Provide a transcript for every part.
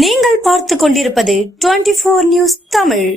நீங்கள் பார்த்து கொண்டிருப்பது twenty four news Tamil.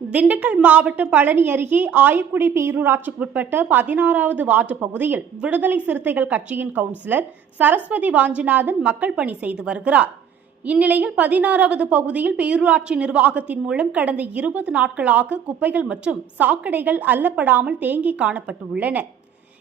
Dindigul மாவட்டம் பழனி அருகே ஆயக்குடி பேரூராட்சிக்கு உட்பட்ட பதினாறாவது வார்டு பகுதியில் விடுதலை சிறுத்தைகள் கட்சியின் கவுன்சிலர் சரஸ்வதி வாஞ்சிநாதன் மக்கள் பணி செய்து வருகிறார். இந்நிலையில் பதினாறாவது பகுதியில் பேரூராட்சி நிர்வாகத்தின் மூலம் கடந்த இருபது நாட்களாக குப்பைகள் மற்றும் சாக்கடைகள் அல்லப்படாமல் தேங்கி காணப்பட்டுள்ளன.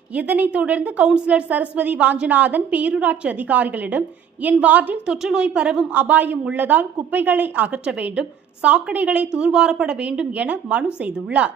இதனைத் தொடர்ந்து கவுன்சிலர் சரஸ்வதி வாஞ்சிநாதன் பேரூராட்சி அதிகாரிகளிடம் என் வார்டில் தொற்றுநோய் பரவும் அபாயம் உள்ளதால் குப்பைகளை அகற்ற வேண்டும் சாக்கடைகளை தூர்வாரப்பட வேண்டும் என மனு செய்துள்ளார்.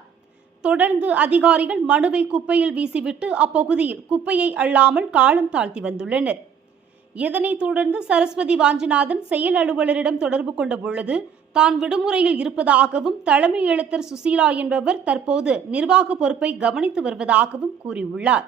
தொடர்ந்து அதிகாரிகள் மனுவை குப்பையில் வீசிவிட்டு அப்பகுதியில் குப்பையை அள்ளாமல் காலம் தாழ்த்தி வந்துள்ளனர். இதனைத் தொடர்ந்து சரஸ்வதி வாஞ்சிநாதன் செயல் அலுவலரிடம் தொடர்பு கொண்ட பொழுது தான் விடுமுறையில் இருப்பதாகவும் தலைமை எழுத்தர் சுசீலா என்பவர் தற்போது நிர்வாக பொறுப்பை கவனித்து வருவதாகவும் கூறியுள்ளார்.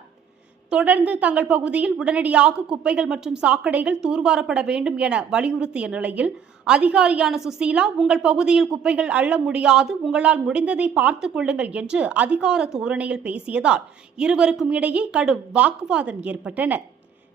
தொடர்ந்து தங்கள் பகுதியில் உடனடியாக குப்பைகள் மற்றும் சாக்கடைகள் தூர்வாரப்பட வேண்டும் என வலியுறுத்திய நிலையில் அதிகாரியான சுசீலா உங்கள் பகுதியில் குப்பைகள் அள்ள முடியாது உங்களால் முடிந்ததை பார்த்துக் கொள்ளுங்கள் என்று அதிகார தோரணையில் பேசியதால் இருவருக்கும் இடையே கடும் வாக்குவாதம் ஏற்பட்டன.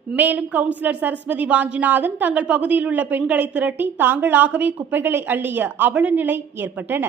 மேலும் கவுன்சிலர் சரஸ்வதி வாஞ்சிநாதன் தங்கள் பகுதியில் உள்ள பெண்களை திரட்டி தாங்களாகவே குப்பைகளை அள்ளிய அவல நிலை ஏற்பட்டன.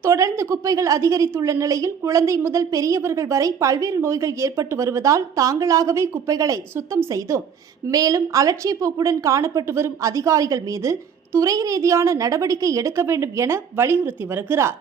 தொடர்ந்து குப்பைகள் அதிகரித்துள்ள நிலையில் குழந்தை முதல் பெரியவர்கள் வரை பல்வேறு நோய்கள் ஏற்பட்டு வருவதால் தாங்களாகவே குப்பைகளை சுத்தம் செய்தும் மேலும் அலட்சிய போக்குடன் காணப்பட்டு வரும் அதிகாரிகள் மீது துறை ரீதியான நடவடிக்கை எடுக்க வேண்டும் என வலியுறுத்தி வருகிறார்.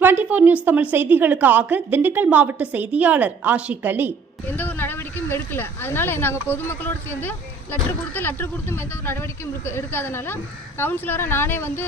டுவெண்ட்டி ஃபோர் நியூஸ் தமிழ் செய்திகளுக்காக திண்டுக்கல் மாவட்ட செய்தியாளர் ஆஷிக் அலி. எந்த ஒரு நடவடிக்கையும் எடுக்கல. அதனால நாங்கள் பொதுமக்களோடு சேர்ந்து லெட்ரு கொடுத்து லெட்ரு கொடுத்தும் எந்த ஒரு நடவடிக்கையும் இருக்கு எடுக்காதனால கவுன்சிலராக நானே வந்து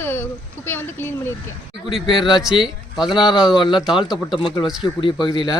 குப்பையை வந்து க்ளீன் பண்ணியிருக்கேன். குடி பேரூராட்சி பதினாறாவது வார்டில் தாழ்த்தப்பட்ட மக்கள் வசிக்கக்கூடிய பகுதியில்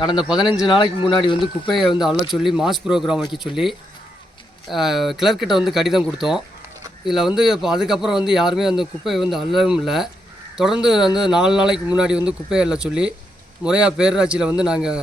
கடந்த பதினஞ்சு நாளைக்கு முன்னாடி வந்து குப்பையை வந்து அள்ள சொல்லி மாஸ் ப்ரோக்ராம் வைக்க சொல்லி கிளர்க்கிட்ட வந்து கடிதம் கொடுத்தோம். இதில் வந்து இப்போ அதுக்கப்புறம் வந்து யாருமே அந்த குப்பையை வந்து அள்ளவும் இல்லை. தொடர்ந்து வந்து நாலு நாளைக்கு முன்னாடி வந்து குப்பையை அள்ள சொல்லி முறையாக பேரூராட்சியில் வந்து நாங்கள்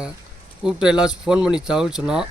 கூப்பிட்டு எல்லாம் ஃபோன் பண்ணி தகவல் சொன்னோம்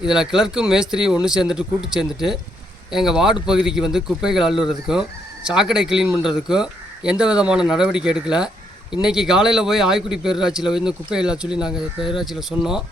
இதில் கிளர்க்கும் மேஸ்திரியும் ஒன்று சேர்ந்துட்டு கூட்டு சேர்ந்துட்டு எங்கள் வார்டு பகுதிக்கு வந்து குப்பைகள் அள்ளுறதுக்கும் சாக்கடை க்ளீன் பண்ணுறதுக்கும் எந்த விதமான நடவடிக்கை எடுக்கலை இன்றைக்கி காலையில் போய் ஆய்க்குடி பேரூராட்சியில் வந்து குப்பை இல்லை சொல்லி நாங்கள் பேரூராட்சியில் சொன்னோம்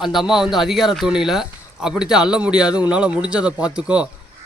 அந்த அம்மா வந்து அதிகார தோணியில் அப்படித்தான் அள்ள முடியாது உன்னால் முடிஞ்சதை பார்த்துக்கோ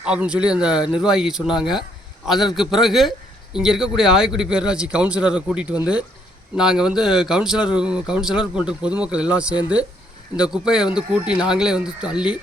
அப்படின்னு சொல்லி அந்த நிர்வாகி சொன்னாங்க அதற்கு பிறகு இங்கே இருக்கக்கூடிய ஆயக்குடி பேரூராட்சி கவுன்சிலரை கூட்டிகிட்டு வந்து நாங்கள் வந்து கவுன்சிலர் கவுன்சிலர் போன்ற பொதுமக்கள் எல்லாம் சேர்ந்து இந்த குப்பையை வந்து கூட்டி நாங்களே வந்து தள்ளி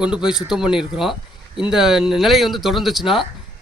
கொண்டு போய் சுத்தம் பண்ணியிருக்கிறோம். இந்த நிலை வந்து தொடர்ந்துச்சுன்னா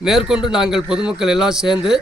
மேற்கொண்டு நாங்கள் பொதுமக்கள் எல்லாம் சேர்ந்து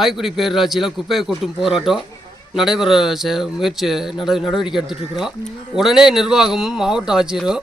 ஆய்க்குடி பேரூராட்சியில் குப்பையை கொட்டும் போராட்டம் நடைபெற முயற்சி நட நடவடிக்கை எடுத்துகிட்டு இருக்கிறோம் உடனே நிர்வாகமும் மாவட்ட ஆட்சியரும்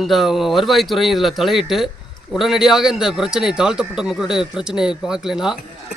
இந்த வருவாய்த்துறையும் இதில் தலையிட்டு உடனடியாக இந்த பிரச்சனை தாழ்த்தப்பட்ட மக்களுடைய பிரச்சனையை பார்க்கலைன்னா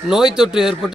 நோய் தொற்று ஏற்பட்டு